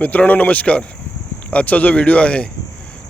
मित्रांनो नमस्कार. आजचा जो व्हिडिओ आहे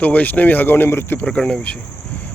तो वैष्णवी हगवणे मृत्यू प्रकरणाविषयी.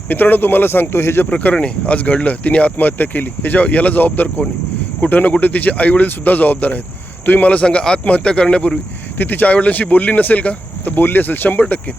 मित्रांनो तुम्हाला सांगतो हे जे प्रकरण आहे आज घडलं तिने आत्महत्या केली. ह्याच्या याला जबाबदार कोण आहे? कुठं ना कुठे तिचे आईवडीलसुद्धा जबाबदार आहेत. तुम्ही मला सांगा आत्महत्या करण्यापूर्वी ती तिच्या आईवडिलांशी बोलली नसेल का? तर बोलली असेल शंभर टक्के.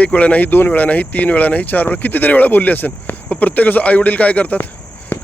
एक वेळा नाही दोन वेळा नाही तीन वेळा नाही चार वेळा कितीतरी वेळा बोलली असेल. पण प्रत्येकाचं आईवडील काय करतात?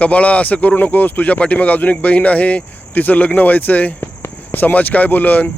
का बाळा असं करू नकोस तुझ्या पाठीमाग अजून एक बहीण आहे तिचं लग्न व्हायचं आहे समाज काय बोलन?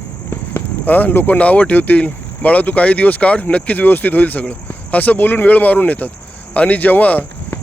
हां लोक नावं ठेवतील. बाळा तू काही दिवस काढ नक्कीच व्यवस्थित होईल सगळं. असं बोलून वेळ मारून येतात आणि जेव्हा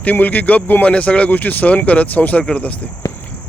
ती मुलगी गप गुमान या सगळ्या गोष्टी सहन करत संसार करत असते.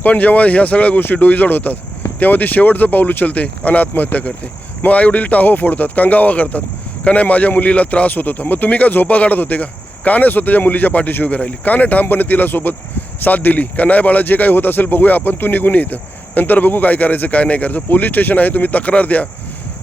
पण जेव्हा ह्या सगळ्या गोष्टी डोईजड होतात तेव्हा ती शेवटचं पाऊल उचलते आणि आत्महत्या करते. मग आईवडील टाहो फोडतात कंगावा करतात. का नाही माझ्या मुलीला त्रास होत होता. मग तुम्ही का झोपा काढत होते का? का नाही स्वतःच्या मुलीच्या पाठीशी उभी राहिली? का नाही ठामपणे तिला सोबत साथ दिली? का नाही बाळा जे काही होत असेल बघूया आपण तू निघून येतं नंतर बघू काय करायचं काय नाही करायचं. पोलीस स्टेशन आहे तुम्ही तक्रार द्या.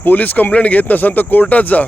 पोलीस कंप्लेंट घेत नसाल तर कोर्टात जा.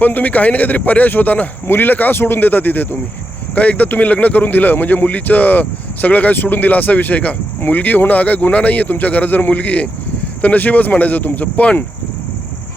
पण तुम्ही काही ना काहीतरी पर्याय शोधा ना. मुलीला का सोडून देता तिथे तुम्ही? का एकदा तुम्ही लग्न करून दिलं म्हणजे मुलीचं सगळं काही सोडून दिलं असा विषय का? मुलगी होणं हा काय गुन्हा नाही आहे तुमच्या घरात जर मुलगी आहे तर नशीबच म्हणायचं तुमचं. पण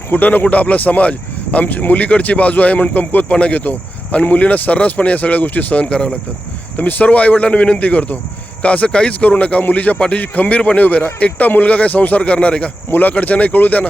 कुठं ना कुठं आपला समाज आमची मुलीकडची बाजू आहे म्हणून कमकुवतपणा घेतो आणि मुलींना सर्रासपणे या सगळ्या गोष्टी सहन कराव्या लागतात. तर मी सर्व आईवडिलांना विनंती करतो का असं काहीच करू नका. मुलीच्या पाठीशी खंबीरपणे उभे राहा. एकटा मुलगा काय संसार करणार आहे का? मुलाकडच्या नाही कळू द्या ना.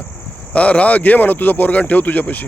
हा राहा घे म्हणा तुझं पोरगान ठेव तुझ्यापाशी.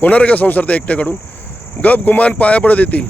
होणार आहे का संसार त्या एकट्याकडून? गप गुमान पाया पडत येतील.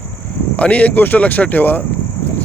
आणि एक गोष्ट लक्षात ठेवा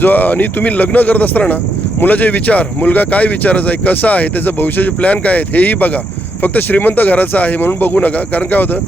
जो आणि तुम्ही लग्न करत असताना मुलाचे विचार मुलगा काय विचारायचा आहे कसा आहे त्याचं भविष्याचे प्लॅन काय आहेत हेही बघा. फक्त श्रीमंत घराचा आहे म्हणून बघू नका. कारण काय होतं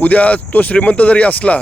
उद्या तो श्रीमंत जरी असला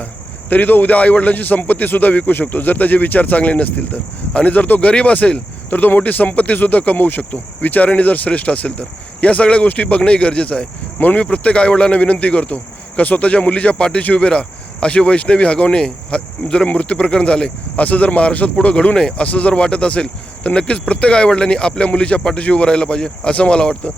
तरी तो उद्या आईवडिलांची संपत्तीसुद्धा विकू शकतो जर त्याचे विचार चांगले नसतील तर. आणि जर तो गरीब असेल तर तो मोठी संपत्तीसुद्धा कमवू शकतो. विचाराने जर श्रेष्ठ असेल तर. या सगळ्या गोष्टी बघणंही गरजेचं आहे. म्हणून मी प्रत्येक आईवडिलांना विनंती करतो का स्वतःच्या मुलीच्या पाठीशी उभे राहा. असे वैष्णवी हगवणे ह जर मृत्यू प्रकरण झाले असं जर महाराष्ट्रात पुढं घडू नये असं जर वाटत असेल तर नक्कीच प्रत्येक आईवडिलांनी आपल्या मुलीच्या पाठीशी उभं राहायला पाहिजे असं मला वाटतं.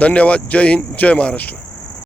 धन्यवाद. जय हिंद. जय महाराष्ट्र.